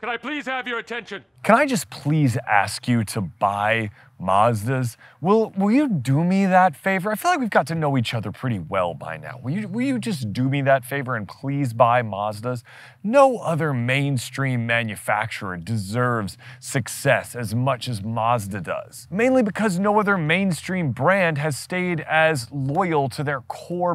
can I please have your attention? Can I just please ask you to buy Mazdas? Will, will you do me that favor? I feel like we've got to know each other pretty well by now. Will you, will you just do me that favor and please buy Mazdas? No other mainstream manufacturer deserves success as much as Mazda does. Mainly because no other mainstream brand has stayed as loyal to their core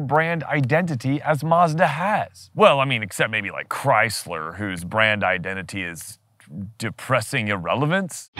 brand identity as Mazda has. Well, I mean, except maybe like Chrysler, whose brand identity is depressing irrelevance.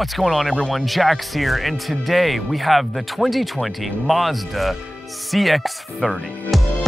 What's going on everyone? Jax here, and today we have the 2020 Mazda CX-30.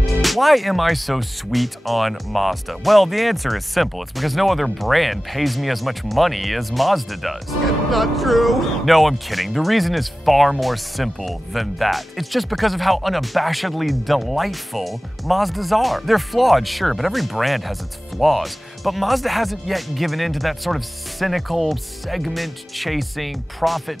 Why am I so sweet on Mazda? Well, the answer is simple. It's because no other brand pays me as much money as Mazda does. It's Not true. No, I'm kidding. The reason is far more simple than that. It's just because of how unabashedly delightful Mazdas are. They're flawed, sure, but every brand has its flaws. But Mazda hasn't yet given in to that sort of cynical, segment chasing, profit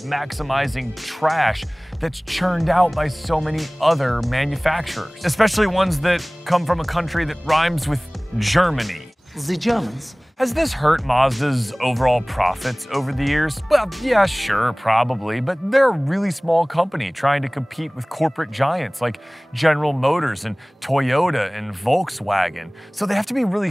maximizing trash that's churned out by so many other manufacturers, especially ones that come from a country that rhymes with Germany. The Germans. Has this hurt Mazda's overall profits over the years? Well, yeah, sure, probably, but they're a really small company trying to compete with corporate giants like General Motors and Toyota and Volkswagen. So they have to be really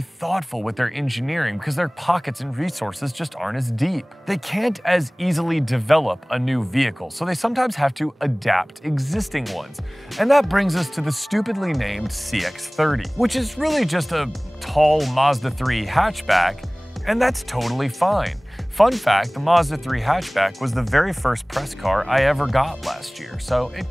thoughtful with their engineering because their pockets and resources just aren't as deep. They can't as easily develop a new vehicle, so they sometimes have to adapt existing ones. And that brings us to the stupidly named CX-30, which is really just a tall Mazda 3 hatchback, and that's totally fine. Fun fact, the Mazda 3 hatchback was the very first press car I ever got last year, so it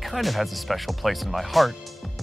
kind of has a special place in my heart,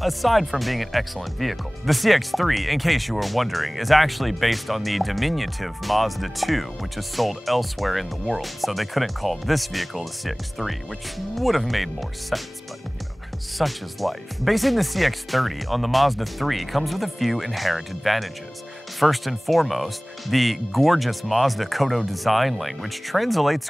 aside from being an excellent vehicle. The CX-3, in case you were wondering, is actually based on the diminutive Mazda 2, which is sold elsewhere in the world, so they couldn't call this vehicle the CX-3, which would have made more sense, but you know. Such is life. Basing the CX-30 on the Mazda 3 comes with a few inherent advantages. First and foremost, the gorgeous Mazda Kodo design language translates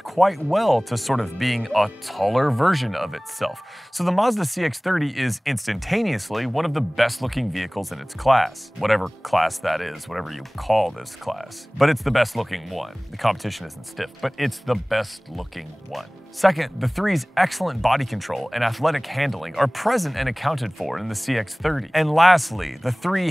quite well to sort of being a taller version of itself. So the Mazda CX-30 is instantaneously one of the best looking vehicles in its class. Whatever class that is, whatever you call this class. But it's the best looking one. The competition isn't stiff, but it's the best looking one. Second, the 3's excellent body control and athletic handling are present and accounted for in the CX-30. And lastly, the 3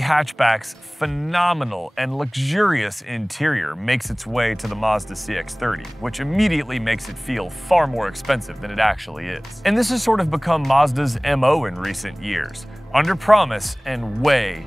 hatchback's phenomenal and luxurious interior makes its way to the Mazda CX-30, which immediately makes it feel far more expensive than it actually is. And this has sort of become Mazda's MO in recent years. Under promise and way,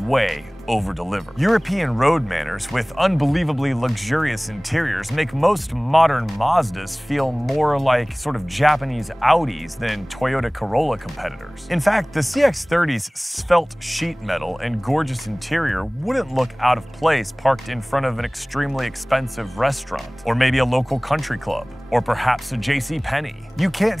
way over-deliver. European road manners with unbelievably luxurious interiors make most modern Mazdas feel more like sort of Japanese Audis than Toyota Corolla competitors. In fact, the CX-30's svelte sheet metal and gorgeous interior wouldn't look out of place parked in front of an extremely expensive restaurant, or maybe a local country club, or perhaps a JC Penney. You can't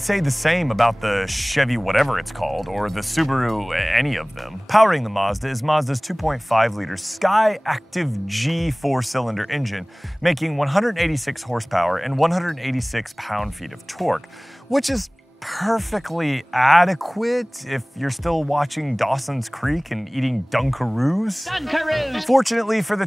say the same about the Chevy whatever it's called, or the Subaru any of them. Powering the Mazda is Mazda's 2.5 5-liter Skyactiv-G four-cylinder engine, making 186 horsepower and 186 pound-feet of torque, which is perfectly adequate if you're still watching Dawson's Creek and eating Dunkaroos. Dunkaroos! Fortunately for the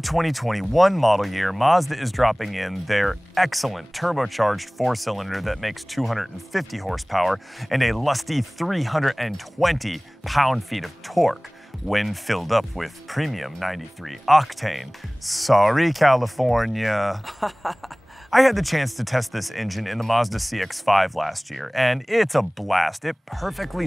2021 model year, Mazda is dropping in their excellent turbocharged four-cylinder that makes 250 horsepower and a lusty 320 pound-feet of torque when filled up with premium 93 octane. Sorry, California. I had the chance to test this engine in the Mazda CX-5 last year, and it's a blast. It perfectly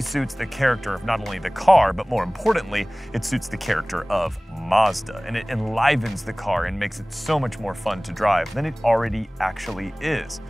suits the character of not only the car, but more importantly, it suits the character of Mazda, and it enlivens the car and makes it so much more fun to drive than it already actually is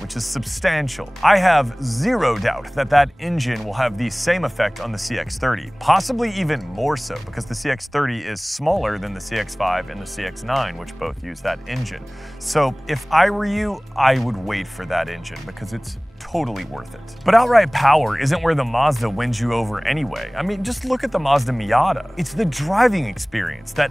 which is substantial. I have zero doubt that that engine will have the same effect on the CX-30, possibly even more so because the CX-30 is smaller than the CX-5 and the CX-9, which both use that engine. So if I were you, I would wait for that engine because it's totally worth it. But outright power isn't where the Mazda wins you over anyway. I mean, just look at the Mazda Miata. It's the driving experience that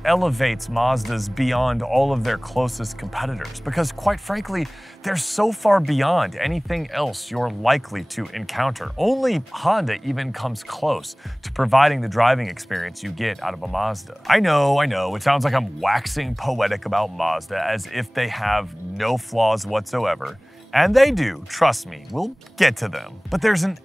elevates Mazdas beyond all of their closest competitors because quite frankly, they're so far beyond anything else you're likely to encounter. Only Honda even comes close to providing the driving experience you get out of a Mazda. I know, I know, it sounds like I'm waxing poetic about Mazda as if they have no flaws whatsoever. And they do, trust me, we'll get to them. But there's an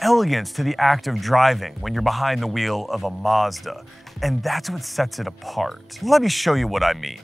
elegance to the act of driving when you're behind the wheel of a Mazda, and that's what sets it apart. Let me show you what I mean.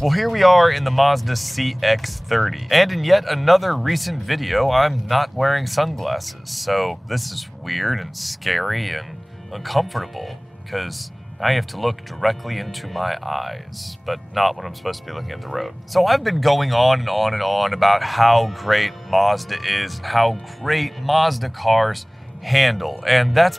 Well, here we are in the Mazda CX-30. And in yet another recent video, I'm not wearing sunglasses. So this is weird and scary and uncomfortable because now you have to look directly into my eyes, but not when I'm supposed to be looking at the road. So I've been going on and on and on about how great Mazda is, how great Mazda cars handle, and that's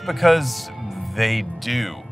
because they do.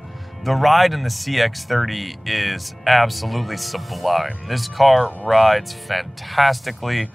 The ride in the CX-30 is absolutely sublime. This car rides fantastically.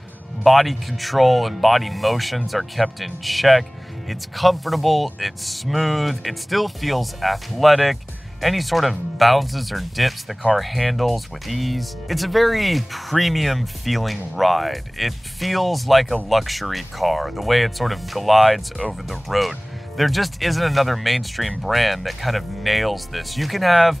Body control and body motions are kept in check. It's comfortable, it's smooth, it still feels athletic, any sort of bounces or dips the car handles with ease. It's a very premium feeling ride. It feels like a luxury car, the way it sort of glides over the road. There just isn't another mainstream brand that kind of nails this. You can have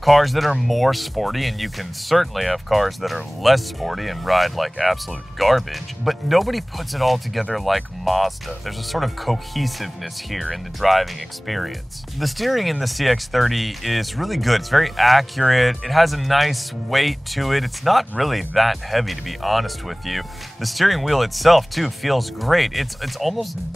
cars that are more sporty, and you can certainly have cars that are less sporty and ride like absolute garbage, but nobody puts it all together like Mazda. There's a sort of cohesiveness here in the driving experience. The steering in the CX-30 is really good. It's very accurate. It has a nice weight to it. It's not really that heavy, to be honest with you. The steering wheel itself, too, feels great. It's, it's almost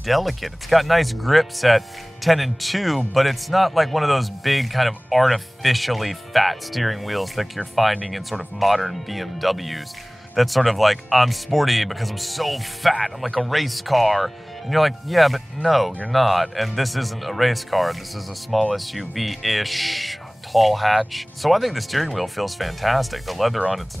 delicate. It's got nice grips at 10 and 2, but it's not like one of those big kind of artificially fat steering wheels like you're finding in sort of modern BMWs. That's sort of like, I'm sporty because I'm so fat, I'm like a race car. And you're like, yeah, but no, you're not. And this isn't a race car, this is a small SUV ish tall hatch. So I think the steering wheel feels fantastic. The leather on it's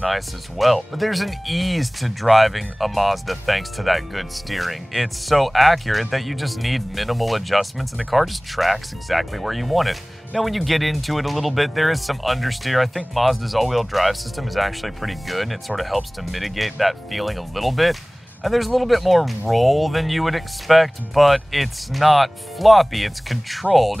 nice as well. But there's an ease to driving a Mazda thanks to that good steering. It's so accurate that you just need minimal adjustments and the car just tracks exactly where you want it. Now, when you get into it a little bit, there is some understeer. I think Mazda's all-wheel drive system is actually pretty good and it sort of helps to mitigate that feeling a little bit. And there's a little bit more roll than you would expect, but it's not floppy, it's controlled.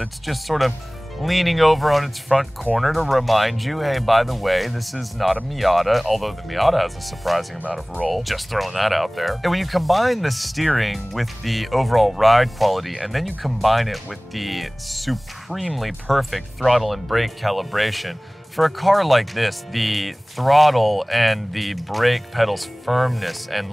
It's just sort of leaning over on its front corner to remind you, hey, by the way, this is not a Miata, although the Miata has a surprising amount of roll. Just throwing that out there. And when you combine the steering with the overall ride quality, and then you combine it with the supremely perfect throttle and brake calibration, for a car like this, the throttle and the brake pedal's firmness and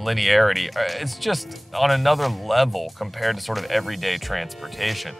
linearity, uh, it's just on another level compared to sort of everyday transportation.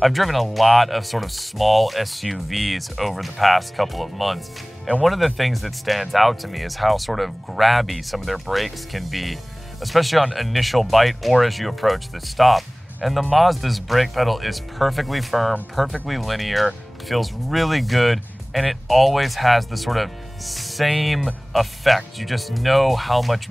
I've driven a lot of sort of small SUVs over the past couple of months. And one of the things that stands out to me is how sort of grabby some of their brakes can be, especially on initial bite or as you approach the stop. And the Mazda's brake pedal is perfectly firm, perfectly linear, feels really good, and it always has the sort of same effect. You just know how much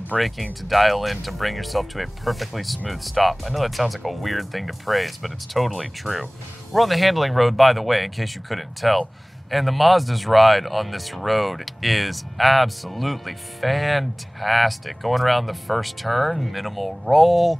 braking to dial in to bring yourself to a perfectly smooth stop. I know that sounds like a weird thing to praise, but it's totally true. We're on the handling road, by the way, in case you couldn't tell. And the Mazda's ride on this road is absolutely fantastic. Going around the first turn, minimal roll,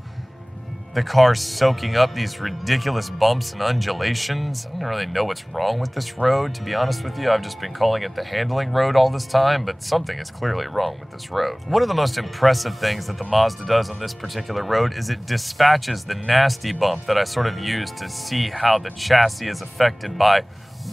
the car's soaking up these ridiculous bumps and undulations. I don't really know what's wrong with this road, to be honest with you. I've just been calling it the handling road all this time, but something is clearly wrong with this road. One of the most impressive things that the Mazda does on this particular road is it dispatches the nasty bump that I sort of use to see how the chassis is affected by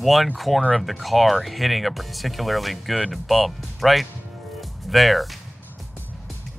one corner of the car hitting a particularly good bump, right there.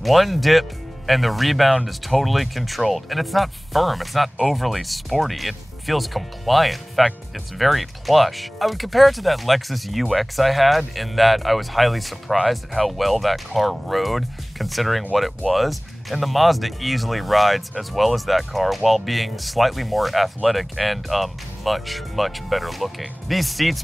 One dip and the rebound is totally controlled. And it's not firm, it's not overly sporty. It feels compliant. In fact, it's very plush. I would compare it to that Lexus UX I had in that I was highly surprised at how well that car rode considering what it was. And the Mazda easily rides as well as that car while being slightly more athletic and um, much, much better looking. These seats,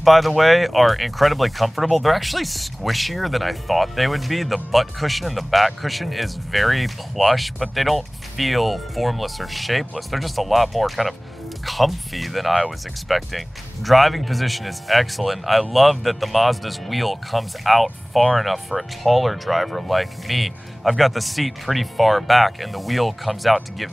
by the way, are incredibly comfortable. They're actually squishier than I thought they would be. The butt cushion and the back cushion is very plush, but they don't feel formless or shapeless. They're just a lot more kind of comfy than I was expecting. Driving position is excellent. I love that the Mazda's wheel comes out far enough for a taller driver like me. I've got the seat pretty far back and the wheel comes out to give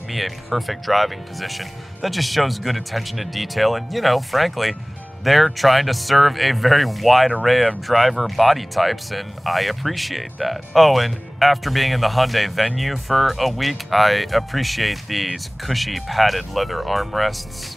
me a perfect driving position. That just shows good attention to detail and, you know, frankly, they're trying to serve a very wide array of driver body types, and I appreciate that. Oh, and after being in the Hyundai venue for a week, I appreciate these cushy padded leather armrests.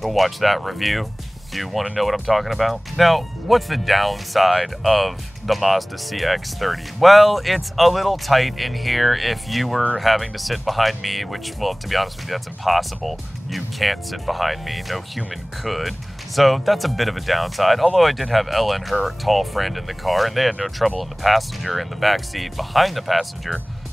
Go watch that review if you want to know what I'm talking about. Now, what's the downside of the Mazda CX-30? Well, it's a little tight in here if you were having to sit behind me, which, well, to be honest with you, that's impossible. You can't sit behind me. No human could. So that's a bit of a downside. Although I did have Ella and her tall friend in the car, and they had no trouble in the passenger in the back seat behind the passenger.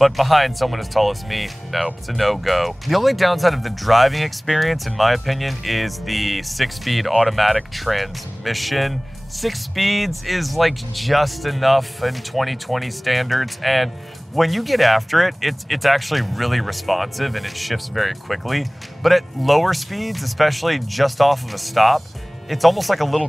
But behind someone as tall as me, no, it's a no-go. The only downside of the driving experience, in my opinion, is the six-speed automatic transmission. Six speeds is like just enough in 2020 standards, and when you get after it, it's, it's actually really responsive and it shifts very quickly. But at lower speeds, especially just off of a stop, it's almost like a little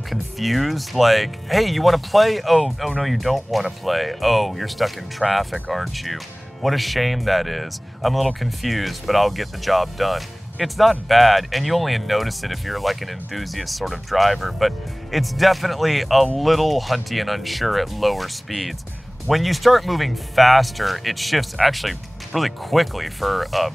confused, like, hey, you wanna play? Oh, oh no, you don't wanna play. Oh, you're stuck in traffic, aren't you? What a shame that is. I'm a little confused, but I'll get the job done. It's not bad, and you only notice it if you're like an enthusiast sort of driver, but it's definitely a little hunty and unsure at lower speeds. When you start moving faster, it shifts actually really quickly for a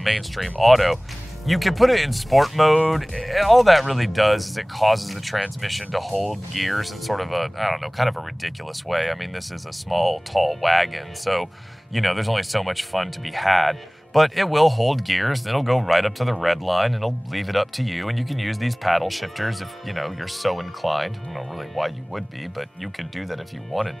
mainstream auto. You can put it in sport mode, and all that really does is it causes the transmission to hold gears in sort of a, I don't know, kind of a ridiculous way. I mean, this is a small, tall wagon, so, you know, there's only so much fun to be had but it will hold gears it'll go right up to the red line and it'll leave it up to you. And you can use these paddle shifters if, you know, you're so inclined. I don't know really why you would be, but you could do that if you wanted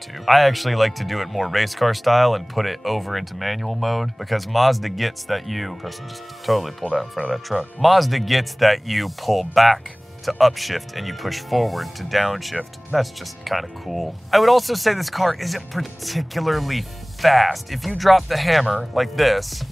to. I actually like to do it more race car style and put it over into manual mode because Mazda gets that you, person just totally pulled out in front of that truck. Mazda gets that you pull back to upshift and you push forward to downshift. That's just kind of cool. I would also say this car isn't particularly fast. If you drop the hammer like this,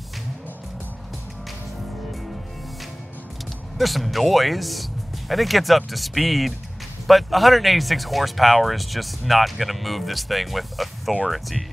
There's some noise, and it gets up to speed, but 186 horsepower is just not gonna move this thing with authority.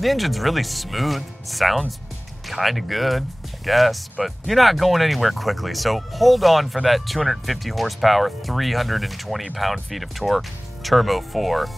The engine's really smooth, sounds kinda good, I guess, but you're not going anywhere quickly, so hold on for that 250 horsepower, 320 pound-feet of torque Turbo 4.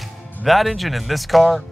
That engine in this car,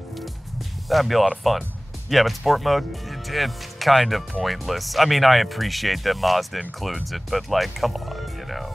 that'd be a lot of fun. Yeah, but sport mode, it, it's kind of pointless. I mean, I appreciate that Mazda includes it, but like, come on, you know.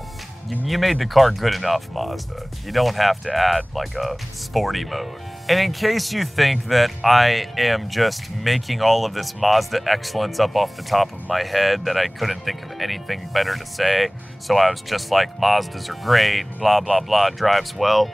You, you made the car good enough, Mazda. You don't have to add like a sporty mode. And in case you think that I am just making all of this Mazda excellence up off the top of my head, that I couldn't think of anything better to say, so I was just like, Mazdas are great, blah, blah, blah, drives well.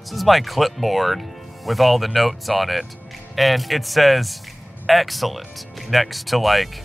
This is my clipboard with all the notes on it and it says excellent next to like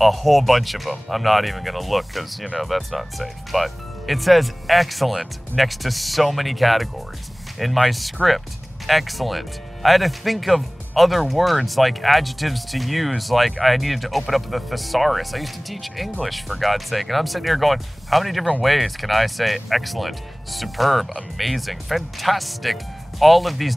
a whole bunch of them. I'm not even gonna look because, you know, that's not safe. But it says excellent next to so many categories. In my script, excellent. I had to think of other words like adjectives to use, like I needed to open up the thesaurus. I used to teach English for God's sake, and I'm sitting here going, how many different ways can I say excellent, superb, amazing, fantastic, all of these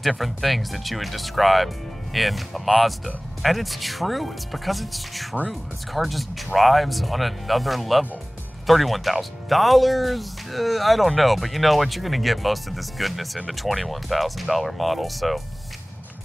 different things that you would describe in a Mazda. And it's true. It's because it's true. This car just drives on another level. $31,000? Uh, I don't know, but you know what? You're going to get most of this goodness in the $21,000 model, so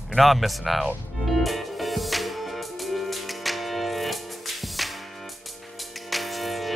you're not missing out.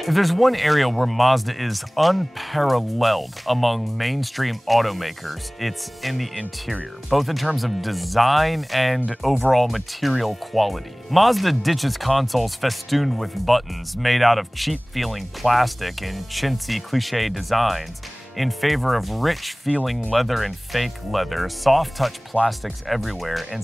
If there's one area where Mazda is unparalleled among mainstream automakers, it's in the interior, both in terms of design and overall material quality. Mazda ditches consoles festooned with buttons made out of cheap-feeling plastic and chintzy cliche designs in favor of rich feeling leather and fake leather, soft touch plastics everywhere, and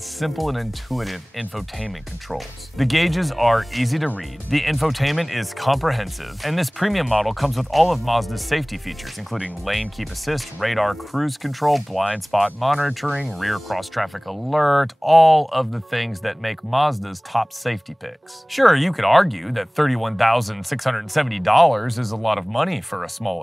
simple and intuitive infotainment controls. The gauges are easy to read, the infotainment is comprehensive, and this premium model comes with all of Mazda's safety features, including lane keep assist, radar cruise control, blind spot monitoring, rear cross traffic alert, all of the things that make Mazda's top safety picks. Sure, you could argue that $31,670 is a lot of money for a small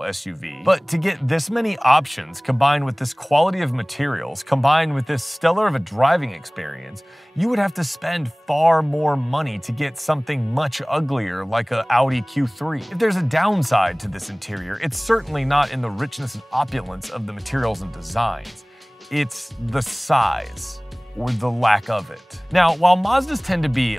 SUV, but to get this many options combined with this quality of materials, combined with this stellar of a driving experience, you would have to spend far more money to get something much uglier like a Audi Q3. If there's a downside to this interior, it's certainly not in the richness and opulence of the materials and designs. It's the size or the lack of it. Now, while Mazdas tend to be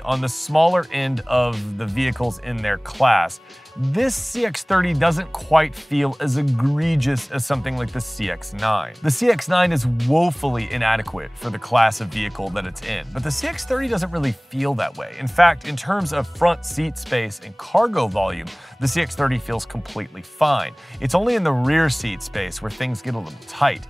on the smaller end of the vehicles in their class, this CX-30 doesn't quite feel as egregious as something like the CX-9. The CX-9 is woefully inadequate for the class of vehicle that it's in, but the CX-30 doesn't really feel that way. In fact, in terms of front seat space and cargo volume, the CX-30 feels completely fine. It's only in the rear seat space where things get a little tight.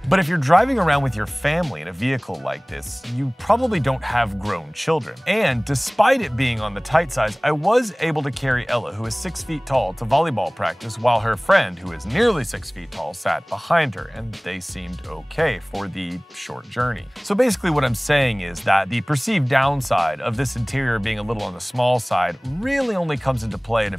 But if you're driving around with your family in a vehicle like this, you probably don't have grown children. And despite it being on the tight size, I was able to carry Ella, who is 6 feet tall to volleyball practice while her friend, who is nearly six feet tall, sat behind her, and they seemed okay for the short journey. So basically what I'm saying is that the perceived downside of this interior being a little on the small side really only comes into play in a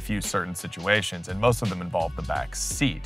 few certain situations, and most of them involve the back seat.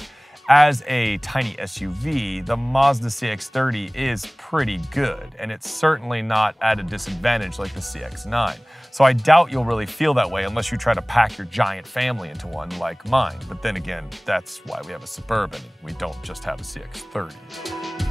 As a tiny SUV, the Mazda CX-30 is pretty good, and it's certainly not at a disadvantage like the CX-9. So I doubt you'll really feel that way unless you try to pack your giant family into one like mine. But then again, that's why we have a Suburban. We don't just have a CX-30.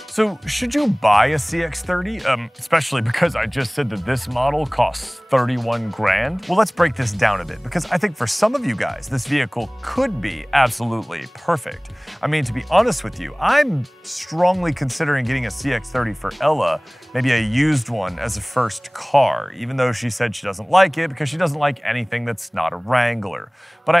So should you buy a CX-30? Um, especially because I just said that this model costs 31 grand? Well, let's break this down a bit because I think for some of you guys, this vehicle could be absolutely perfect. I mean, to be honest with you, I'm strongly considering getting a CX-30 for Ella, maybe a used one as a first car, even though she said she doesn't like it because she doesn't like anything that's not a Wrangler. But I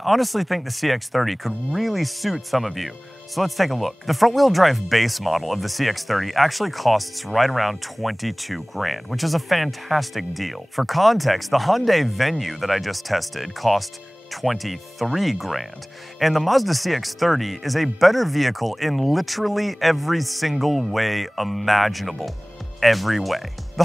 honestly think the CX-30 could really suit some of you. So let's take a look. The front wheel drive base model of the CX-30 actually costs right around 22 grand, which is a fantastic deal. For context, the Hyundai Venue that I just tested cost 23 grand. And the Mazda CX-30 is a better vehicle in literally every single way imaginable. Every way. The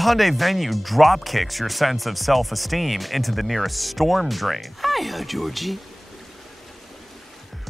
Hyundai Venue drop kicks your sense of self-esteem into the nearest storm drain. Hiya, Georgie.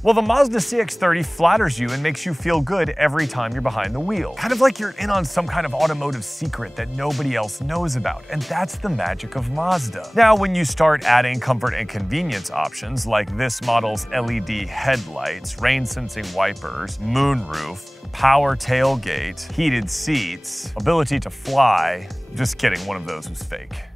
Well, the Mazda CX-30 flatters you and makes you feel good every time you're behind the wheel. Kind of like you're in on some kind of automotive secret that nobody else knows about, and that's the magic of Mazda. Now, when you start adding comfort and convenience options like this model's LED headlights, rain-sensing wipers, moonroof, power tailgate, heated seats, ability to fly, just kidding, one of those was fake.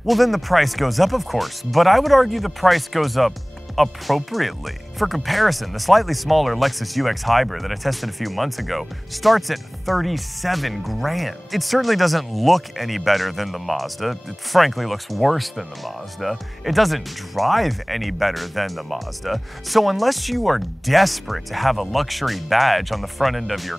Well, then the price goes up, of course, but I would argue the price goes up appropriately. For comparison, the slightly smaller Lexus UX Hybrid that I tested a few months ago starts at 37 grand. It certainly doesn't look any better than the Mazda. It frankly looks worse than the Mazda. It doesn't drive any better than the Mazda. So unless you are desperate to have a luxury badge on the front end of your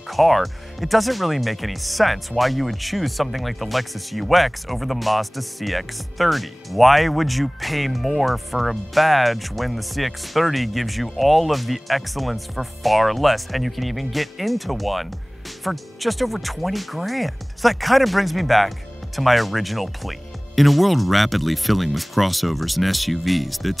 car, it doesn't really make any sense why you would choose something like the Lexus UX over the Mazda CX-30. Why would you pay more for a badge when the CX-30 gives you all of the excellence for far less, and you can even get into one for just over 20 grand? So that kind of brings me back to my original plea. In a world rapidly filling with crossovers and SUVs that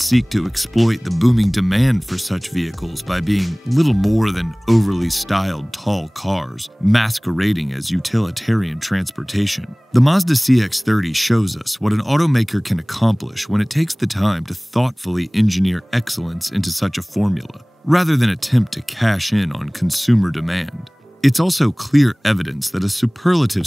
seek to exploit the booming demand for such vehicles by being little more than overly styled tall cars, masquerading as utilitarian transportation, the Mazda CX30 shows us what an automaker can accomplish when it takes the time to thoughtfully engineer excellence into such a formula, rather than attempt to cash in on consumer demand. It's also clear evidence that a superlative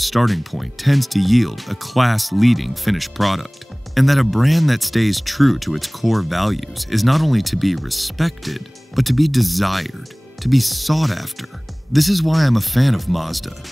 starting point tends to yield a class leading finished product, and that a brand that stays true to its core values is not only to be respected, but to be desired, to be sought after. This is why I'm a fan of Mazda,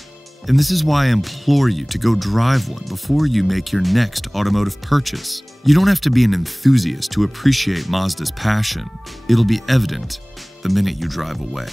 and this is why I implore you to go drive one before you make your next automotive purchase. You don't have to be an enthusiast to appreciate Mazda's passion, it'll be evident the minute you drive away.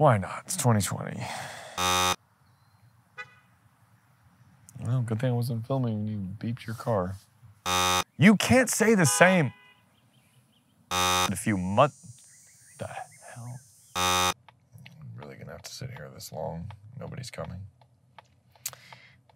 Why not? It's 2020. Well, good thing I wasn't filming when you beeped your car. You can't say the same. In a few months. The hell? I'm really gonna have to sit here this long. Nobody's coming.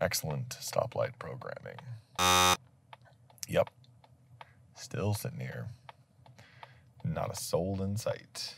Excellent stoplight programming. Yep. Still sitting here. Not a soul in sight.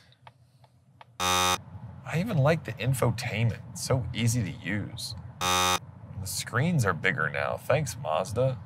I even like the infotainment. It's so easy to use. The screens are bigger now. Thanks, Mazda.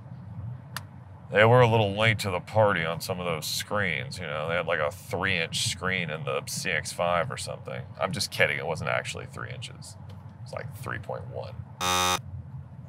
They were a little late to the party on some of those screens. You know, they had like a three inch screen in the CX5 or something. I'm just kidding. It wasn't actually three inches, It's like 3.1. I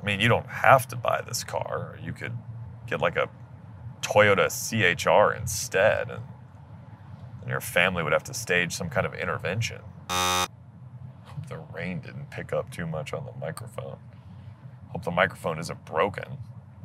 mean, you don't have to buy this car. You could get like a Toyota CHR instead, and, and your family would have to stage some kind of intervention. Hope the rain didn't pick up too much on the microphone. Hope the microphone isn't broken.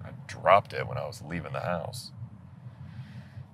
I dropped it when I was leaving the house.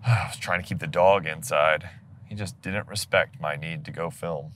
I was trying to keep the dog inside. He just didn't respect my need to go film.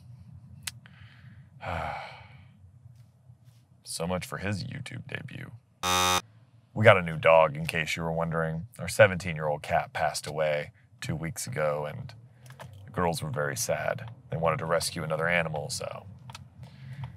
So much for his YouTube debut. We got a new dog, in case you were wondering. Our 17 year old cat passed away two weeks ago, and girls were very sad. They wanted to rescue another animal, so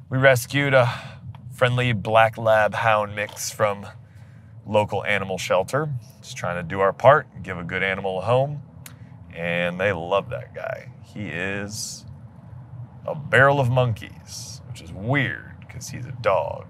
we rescued a friendly black lab hound mix from local animal shelter. Just trying to do our part, give a good animal a home, and they love that guy. He is a barrel of monkeys, which is weird because he's a dog.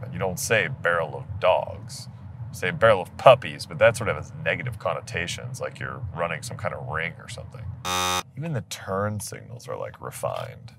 But you don't say barrel of dogs. Say barrel of puppies, but that sort of has negative connotations, like you're running some kind of ring or something. Even the turn signals are like refined.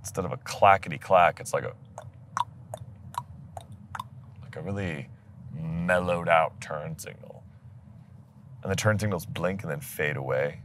Instead of a clackety clack, it's like a like a really mellowed out turn signal. And the turn signals blink and then fade away.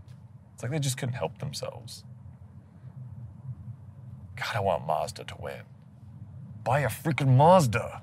It's like they just couldn't help themselves. God, I want Mazda to win. Buy a freaking Mazda.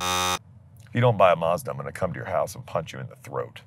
If you don't buy a Mazda, I'm going to come to your house and punch you in the throat.